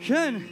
Schön.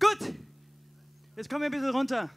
Gut. Jetzt kommen wir ein bisschen runter.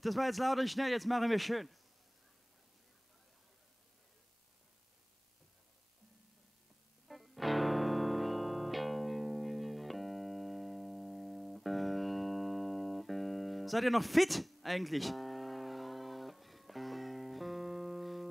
Das war jetzt laut und schnell, jetzt machen wir schön. Seid ihr noch fit eigentlich?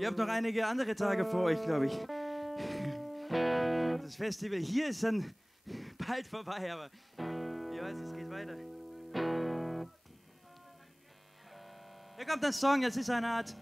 Ihr habt noch einige andere Tage vor euch, glaube ich. Das Festival hier ist dann bald vorbei, aber ich weiß, es geht weiter. Hier kommt ein Song, das ist eine Art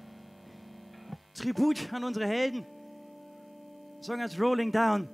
Tribut an unsere Helden. Der Song heißt Rolling Down.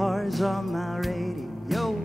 Hearts on my radio.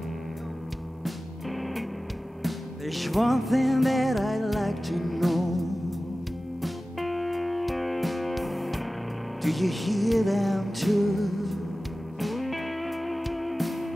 There's one thing that I'd like to know. Do you hear them too?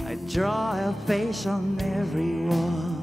I draw a face on everyone.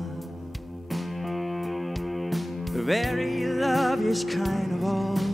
Very love is kind of all.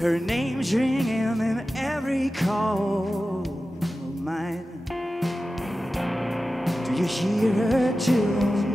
Her name's ringing in every call of mine. Do you hear her too?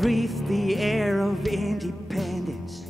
Breathe the air of independence.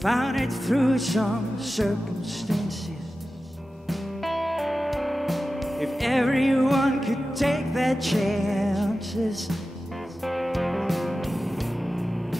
Found it through some circumstances. If everyone could take their chances,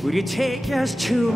would you take us too?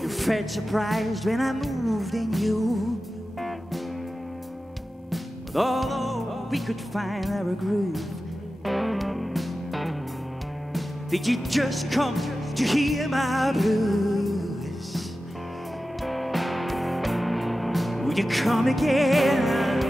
You felt surprised when I moved in you. But although we could find our groove, did you just come to hear my blues? Would you come again?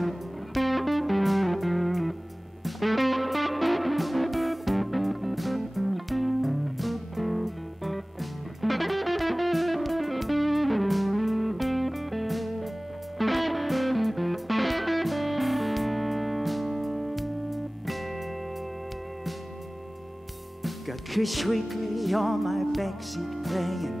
Chris Sweetley on my backseat playing.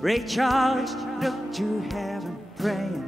Ray Charles look to heaven praying.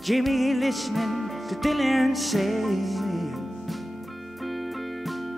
Jimmy listening to Dylan saying,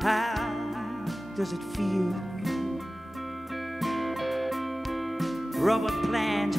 How does it feel? Robert Plant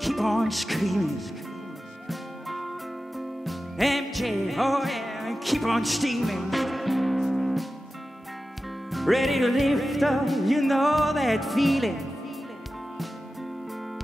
keep on screaming. MJ, oh yeah, keep on steaming. Ready to lift up, you know that feeling.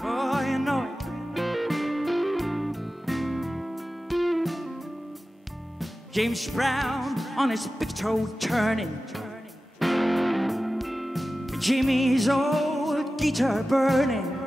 Oh, you know it. James Brown on his big toe turning. Jimmy's old guitar burning.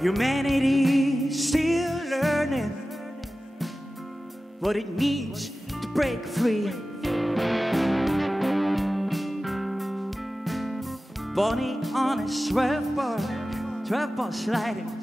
Humanity still learning what it means to break free. Bonnie on a surfboard, surfboard sliding.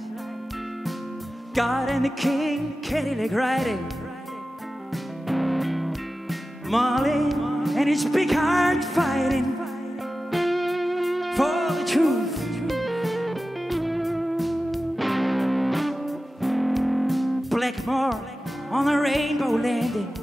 God and the King, Cadillac riding. Molly and his big heart fighting for the truth. Blackmore on the rainbow landing.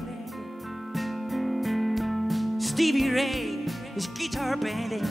Stevie Ray, is guitar banding.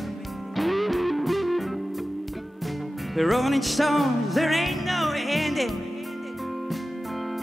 The Rolling Stones, there ain't no ending.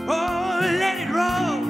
Oh, let it roll.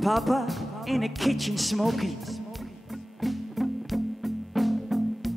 Papa in the kitchen smoking,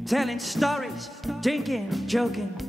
telling stories, drinking, joking.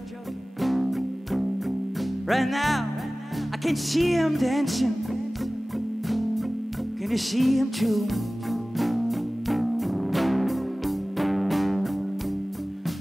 Right now, I can see him dancing. Can you see him too?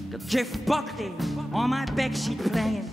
Got Jeff Buckley on my backseat playing.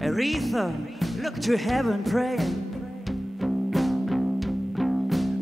Aretha, look to heaven praying.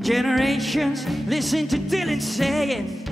Generations listen to Dylan saying,